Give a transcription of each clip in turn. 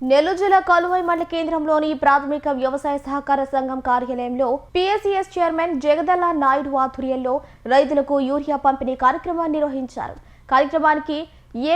నెల్లూరు జిల్లా కాలువై మండల కేంద్రంలోని ప్రాథమిక వ్యవసాయ సహకార సంఘం కార్యాలయంలో పిఎస్సిఎస్ చైర్మన్ జగదల్ల నాయుడు ఆధ్వర్యంలో రైతులకు యూరియా పంపిణీ కార్యక్రమాన్ని నిర్వహించారు. కార్యక్రమానికి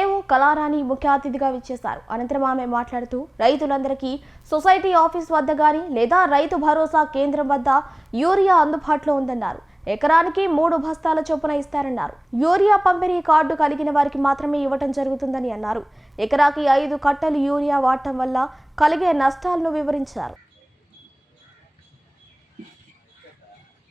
ఏఓ కళారాణి ముఖ్య అతిథిగా విచ్చేశారు. అనంతరం ఆమె మాట్లాడుతూ రైతులందరికీ సొసైటీ ఆఫీస్ వద్ద గాని లేదా రైతు భరోసా కేంద్రం వద్ద యూరియా అందుబాటులో ఉందన్నారు. ఎకరానికి మూడు బస్తాల చొప్పున ఇస్తారన్నారు. యూరియా పంపిణీ కార్డు కలిగిన వారికి మాత్రమే ఇవ్వటం జరుగుతుందని అన్నారు. ఎకరాకి ఐదు కట్టలు యూరియా వాడటం వల్ల కలిగే నష్టాలను వివరించారు.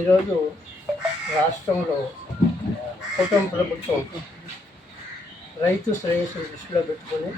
ఈరోజు రాష్ట్రంలో కుటుంబ ప్రభుత్వం రైతు శ్రేయస్సు దృష్టిలో పెట్టుకొని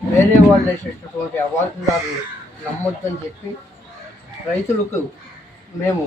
వేరే వాళ్ళు వేసేటటువంటి అవార్డుదారులు నమ్మొద్దని చెప్పి రైతులకు మేము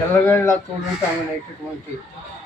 ఎల్లవేళ తోడుంటామనేటటువంటి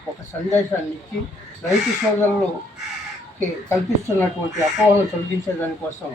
ఒక సందేశాన్ని ఇచ్చి రైతు సోదరులకి కల్పిస్తున్నటువంటి అపోహలు తొలగించేదానికోసం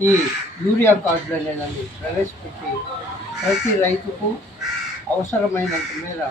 ఈ యూరియా కార్డులు అనేదాన్ని ప్రవేశపెట్టి ప్రతి రైతుకు అవసరమైనంత మేర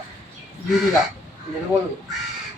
యూరియా నిల్వలు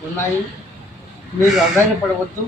ఉన్నాయి. మీరు అధైర్యపడవద్దు.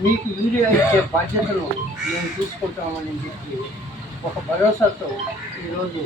మీకు యూరియా ఇచ్చే బాధ్యతను మేము తీసుకుంటామని చెప్పి ఒక భరోసాతో ఈరోజు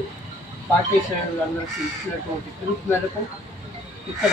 పార్టీ శ్రేణులందరికీ ఇచ్చినటువంటి పిలుపు మేరకు ఇక్కడ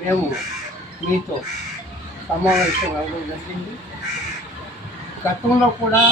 మేము మీతో సమావేశం అవ్వడం జరిగింది. గతంలో కూడా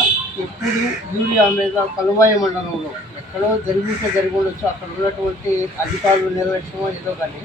ఎప్పుడు యూరియా మీద కలువాయ మండలంలో ఎక్కడో జరిగితే జరిగి ఉండొచ్చు అక్కడ ఉన్నటువంటి అధికారులు నిర్లక్ష్యమో ఏదో కానీ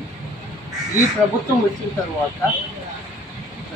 ఈ ప్రభుత్వం వచ్చిన తర్వాత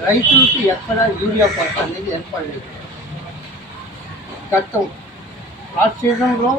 రైతులకి ఎక్కడ యూరియా కొరత అనేది ఏర్పడలేదు. గతం ఆ సీజన్లో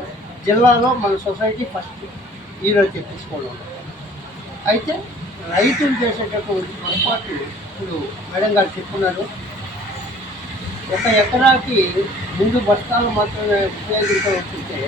జిల్లాలో మన సొసైటీ ఫస్ట్. ఈరోజు తెప్పించుకోవడం. అయితే రైతులు చేసేటటువంటి పొరపాటు ఇప్పుడు మేడం గారు చెప్పున్నారు. ఒక ఎకరాకి ముందు బస్తాలు మాత్రమే ఉపయోగించవచ్చుంటే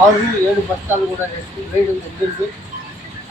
ఆరు ఏడు బస్తాలు కూడా వేయడం జరిగింది.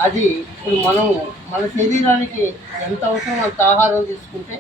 అది ఇప్పుడు మనం మన శరీరానికి ఎంత అవసరం అంత ఆహారం తీసుకుంటే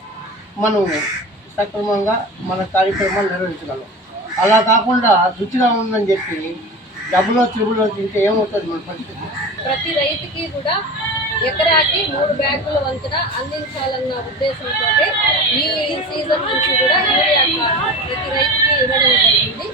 మనం సక్రమంగా మన కార్యక్రమాలు నిర్వహించగలం. అలా కాకుండా రుచిగా ఉందని చెప్పి డబ్బులో చెబులో తింటే ఏమవుతుంది మన పరిస్థితి? ప్రతి రైతుకి కూడా ఎకరాకి మూడు బ్యాగుల వంతున అందించాలన్న ఉద్దేశంతో ఈ సీజన్ నుంచి కూడా యూరియా కార్డు ప్రతి రైతుకి ఇవ్వడం జరిగింది.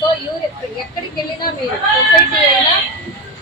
సో యూరియా ఎక్కడికి వెళ్ళినా మీరు సొసైటీ అయినా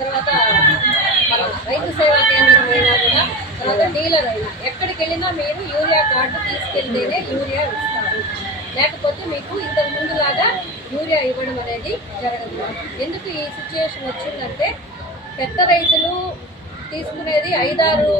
తర్వాత మన రైతు సేవా కేంద్రం అయినా కూడా తర్వాత డీలర్ అయినా ఎక్కడికి వెళ్ళినా మీరు యూరియా కార్డు తీసుకెళ్తేనే యూరియా ఇస్తారు. లేకపోతే మీకు ఇంతకు ముందులాగా యూరియా ఇవ్వడం అనేది జరగదు. ఎందుకు ఈ సిచ్యుయేషన్ వచ్చిందంటే పెద్ద రైతులు తీసుకునేది ఐదారు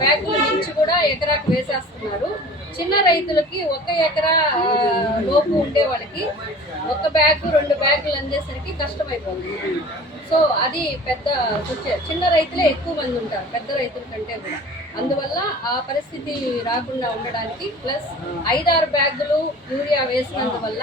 బ్యాగుల నుంచి కూడా ఎకరాకు వేసేస్తున్నారు. చిన్న రైతులకి ఒక ఎకరా లోపు ఉండే వాళ్ళకి ఒక బ్యాగ్ రెండు బ్యాగులు అందేసరికి కష్టమైపోతుంది. సో అది పెద్ద చిన్న రైతులే ఎక్కువ మంది ఉంటారు పెద్ద రైతుల కంటే కూడా. అందువల్ల ఆ పరిస్థితి రాకుండా ఉండడానికి ప్లస్ ఐదారు బ్యాగులు యూరియా వేసినందువల్ల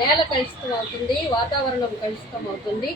నేల కలుషితం అవుతుంది వాతావరణం కలుషితం అవుతుంది.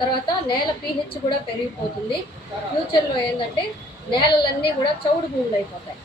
తర్వాత నేల పీహెచ్ కూడా పెరిగిపోతుంది. ఫ్యూచర్లో ఏంటంటే నేలలన్నీ కూడా చౌడు భూములు అయిపోతాయి.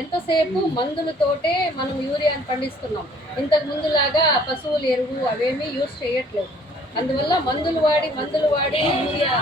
ఎంతసేపు మందులతోటే మనం యూరియాని పండిస్తున్నాం. ఇంతకు ముందులాగా పశువుల ఎరువు అవేమీ యూజ్ చేయట్లేదు. అందువల్ల మందులు వాడి మందులు వాడి యూరియా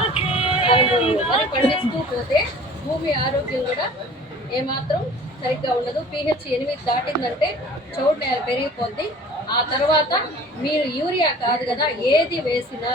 మనము పండిస్తూ పోతే భూమి ఆరోగ్యం కూడా ఏమాత్రం సరిగ్గా ఉండదు. పీహెచ్ ఎనిమిది దాటిందంటే చౌడు నేల పెరిగిపోద్ది. ఆ తర్వాత మీరు యూరియా కాదు కదా ఏది వేసినా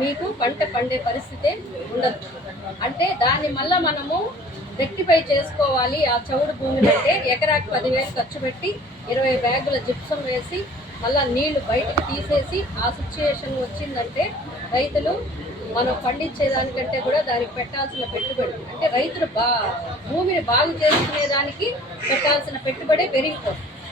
మీకు పంట పండే పరిస్థితే ఉండదు. అంటే దాన్ని మళ్ళీ మనము రెక్టిఫై చేసుకోవాలి. ఆ చౌడు భూమిని అంటే ఎకరాకి పదివేలు ఖర్చు పెట్టి ఇరవై బ్యాగుల జిప్సం వేసి మళ్ళా నీళ్ళు బయటకు తీసేసి ఆ సిచ్యుయేషన్ వచ్చిందంటే రైతులు మనం పండించే దానికంటే కూడా దానికి పెట్టాల్సిన పెట్టుబడి అంటే రైతులు బా భూమిని బాగు చేసుకునే దానికి పెట్టాల్సిన పెట్టుబడే పెరిగిపోతుంది.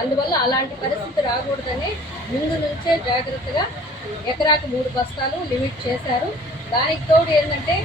అందువల్ల అలాంటి పరిస్థితి రాకూడదని ముందు నుంచే జాగ్రత్తగా ఎకరాకు మూడు బస్తాలు లిమిట్ చేశారు. దానికి తోడు ఏంటంటే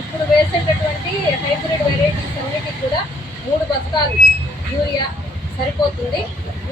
ఇప్పుడు వేసేటటువంటి హైబ్రిడ్ వెరైటీస్ అన్నిటికి కూడా మూడు బస్తాలు యూరియా సరిపోతుంది.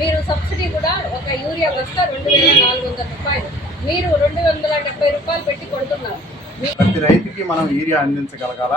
మీరు సబ్సిడీ కూడా ఒక యూరియా బస్తా రెండు వేల నాలుగు వందల రూపాయలు. మీరు రెండు వందల డెబ్బై రూపాయలు పెట్టి కొడుతున్నారు. ప్రతి రైతుకి మనం యూరియా అందించగలగాల?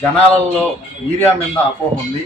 జనాలలో యూరియా మీద అపోహ ఉంది.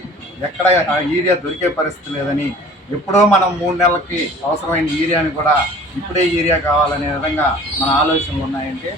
ఎక్కడ యూరియా దొరికే పరిస్థితి లేదని ఎప్పుడో మనం మూడు నెలలకి అవసరమైన యూరియాని కూడా ఇప్పుడే యూరియా కావాలనే విధంగా మన ఆలోచనలు ఉన్నాయంటే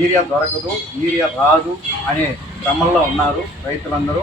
యూరియా దొరకదు యూరియా రాదు అనే క్రమంలో ఉన్నారు రైతులందరూ.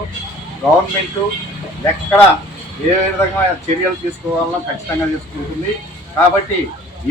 గవర్నమెంట్ ఎక్కడ ఏ విధంగా చర్యలు తీసుకోవాలో ఖచ్చితంగా తీసుకుంటుంది. కాబట్టి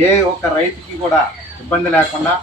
ఏ ఒక్క రైతుకి కూడా ఇబ్బంది లేకుండా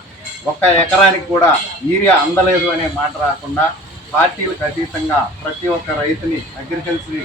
ఒక్క ఎకరానికి కూడా యూరియా అందలేదు అనే మాట రాకుండా పార్టీలకు అతీతంగా ప్రతి ఒక్క రైతుని అగ్రికల్చర్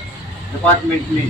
డిపార్ట్మెంట్ని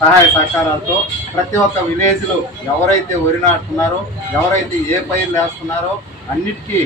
సహాయ సహకారాలతో ప్రతి ఒక్క విలేజ్లో ఎవరైతే వరి నాటుతున్నారో ఎవరైతే ఏ పైర్లు వేస్తున్నారో అన్నిటికీ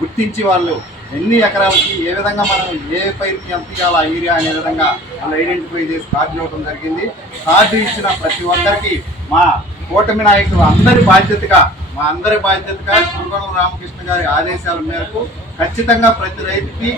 గుర్తించి వాళ్ళు ఎన్ని ఎకరాలకి ఏ విధంగా మనం ఏ పైరుకి ఎంత ఇవ్వాలా ఏరియా అనే విధంగా వాళ్ళు ఐడెంటిఫై చేసి కార్డు ఇవ్వడం జరిగింది. కార్డు ఇచ్చిన ప్రతి ఒక్కరికి మా కూటమి నాయకులు అందరి బాధ్యతగా మా అందరి బాధ్యతగా కురుగొండ రామకృష్ణ గారి ఆదేశాల మేరకు ఖచ్చితంగా ప్రతి రైతుకి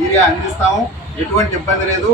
యూరియా అందిస్తాము. ఎటువంటి ఇబ్బంది లేదు.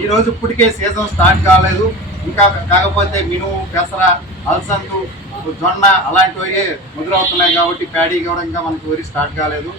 ఈ రోజు ఇప్పటికే సీజన్ స్టార్ట్ కాలేదు. ఇంకా కాకపోతే మినుము పెసర అలసందు జొన్న అలాంటివి మొదలవుతున్నాయి కాబట్టి ప్యాడీ కూడా ఇంకా మనకి వరి స్టార్ట్ కాలేదు.